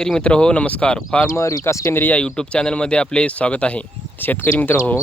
शेतकरी मित्र हो नमस्कार. फार्मर विकास केंद्र या यूट्यूब चॅनलमध्ये आपले स्वागत आहे. शेतकरी मित्र हो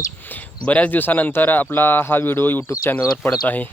बऱ्याच दिवसानंतर आपला हा व्हिडिओ यूट्यूब चॅनलवर पडत आहे.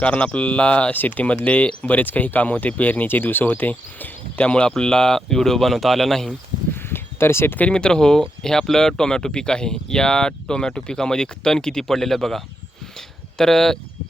कारण आपल्याला शेतीमधले बरेच काही काम होते पेरणीचे दिवस होते. त्यामुळे आपल्याला व्हिडिओ बनवता आला नाही. तर शेतकरी मित्र हो हे आपलं टोमॅटो पीक आहे. या टोमॅटो पिकामध्ये तण किती पडलेलं बघा. तर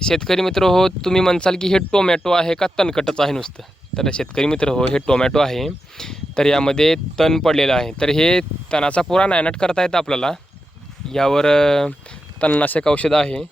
शेतकरी मित्र हो तुम्ही म्हणसाल की हे टोमॅटो आहे का तणकटच आहे नुसतं? तर शेतकरी मित्र हो हे टोमॅटो आहे. तर यामध्ये तण पडलेलं आहे. तर हे तणाचा पुरा नायनाट करता येतं आपल्याला. यावर तणनाशक औषध आहे.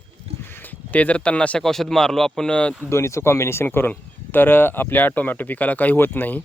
ते जर तणनाशक औषध मारलो आपण दोन्हीचं कॉम्बिनेशन करून तर आपल्या टोमॅटो पिकाला काही होत नाही.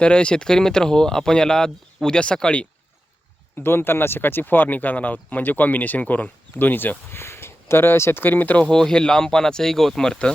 तर शेतकरी मित्र हो आपण याला उद्या सकाळी दोन तणनाशकाची फवारणी करणार आहोत. म्हणजे कॉम्बिनेशन करून दोन्हीचं. तर शेतकरी मित्र हो हे लांब पानाचंही गवत मरतं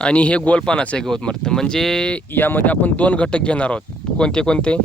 आणि हे गोल पानाचंही गवत मरतं. म्हणजे यामध्ये आपण दोन घटक घेणार आहोत. कोणते कोणते?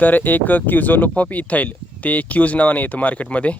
तर एक क्युझोलोफॉप इथाईल ते क्यूज नावाने येतं मार्केटमध्ये.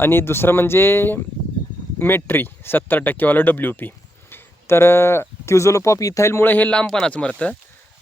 आणि दुसरं म्हणजे मेट्री सत्तर टक्केवालं डब्ल्यू पी तर क्युझोलोपॉप इथाईलमुळे हे लांब पानाचं मरतं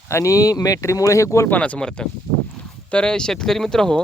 आणि मेट्रीमुळे हे गोल पानाचं मरतं. तर शेतकरी मित्र हो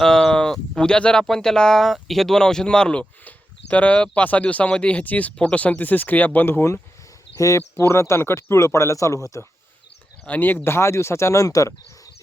उद्या जर आपण त्याला हे दोन औषध मारलो तर पाच सहा दिवसामध्ये ह्याची फोटोसंथेसिस क्रिया बंद होऊन हे पूर्ण तणकट पिवळं पडायला चालू होतं. आणि एक दहा दिवसाच्या नंतर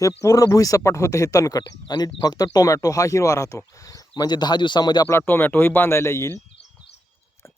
हे पूर्ण भुईसपाट होतं हे तणकट आणि फक्त टोमॅटो हा हिरवा राहतो. म्हणजे दहा दिवसामध्ये आपला टोमॅटोही बांधायला येईल.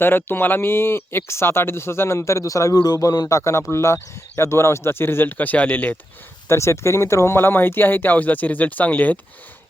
तर तुम्हाला मी एक सात आठ दिवसाच्या नंतर दुसरा व्हिडिओ बनवून टाकन आपल्याला या दोन औषधाचे रिझल्ट कसे आलेले आहेत. तर शेतकरी मित्र हो मला माहिती आहे त्या औषधाचे रिझल्ट चांगले आहेत.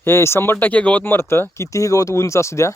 हे शंभर टक्के गवत मरतं. कितीही गवत उंच असू द्या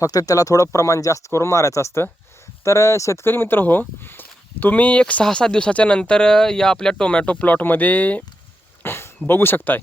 फक्त त्याला थोडं प्रमाण जास्त करून मारायचं असतं. तर शेतकरी मित्र हो तुम्ही एक सहा सात दिवसाच्या नंतर या आपल्या टोमॅटो प्लॉटमध्ये बघू शकताय.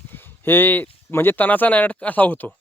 हे म्हणजे तणाचा नायनाट कसा होतो?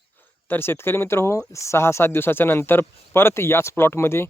तर शेतकरी मित्र हो सहा सात दिवसाच्या नंतर परत याच प्लॉटमध्ये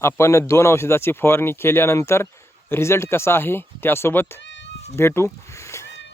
आपण दोन औषधाची फवारणी केल्यानंतर रिझल्ट कसा आहे त्यासोबत भेटू.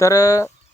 तर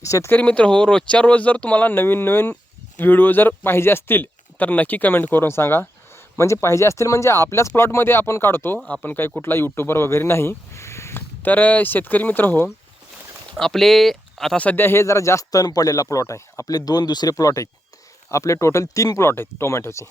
शेतकरी मित्र हो रोजच्या रोज जर तुम्हाला नवीन नवीन व्हिडिओ जर पाहिजे असतील तर नक्की कमेंट करून सांगा. म्हणजे पाहिजे असतील म्हणजे आपल्याच प्लॉटमध्ये आपण काढतो. आपण काही कुठला यूट्यूबर वगैरे नाही. तर शेतकरी मित्र हो आपले आता सध्या हे जरा जास्त तण पडलेला प्लॉट आहे. आपले दोन दुसरे प्लॉट आहेत. आपले टोटल तीन प्लॉट आहेत टोमॅटोचे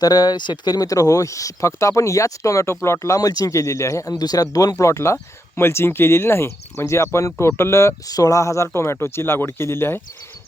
तर शेतकरी मित्र हो ही- फक्त आपण याच टोमॅटो प्लॉटला मल्चिंग केलेली आहे आणि दुसऱ्या दोन प्लॉटला मल्चिंग केलेली नाही. म्हणजे आपण टोटल सोळा हजार टोमॅटोची लागवड केलेली आहे.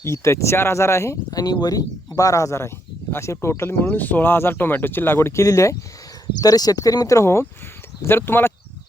इथं चार हजार आहे आणि वरी बारा हजार आहे. असे टोटल मिळून सोळा हजार टोमॅटोची लागवड केलेली आहे. तर शेतकरी मित्र हो जर तुम्हाला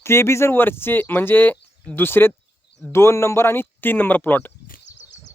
ते बी जर वरचे म्हणजे दुसरे दोन नंबर आणि तीन नंबर प्लॉट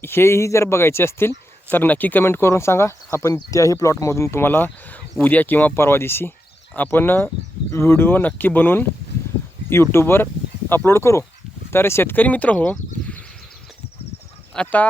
हेही जर बघायचे असतील तर नक्की कमेंट करून सांगा. आपण त्याही प्लॉटमधून तुम्हाला उद्या किंवा परवा दिवशी आपण व्हिडिओ नक्की बनवून यूट्यूबवर अपलोड करू. तर शेतकरी मित्र हो आता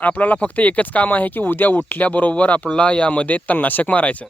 आपल्याला फक्त एकच काम आहे की उद्या उठल्याबरोबर आपल्याला यामध्ये तणनाशक मारायचं.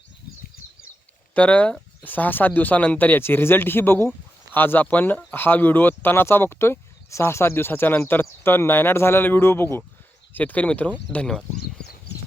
तर सहा सात दिवसानंतर याचे रिझल्टही बघू. आज आपण हा व्हिडिओ तणाचा बघतोय. सहा सात दिवसाच्या नंतर तण नायनाट झालेला व्हिडिओ बघू. शेतकरी मित्र हो, धन्यवाद.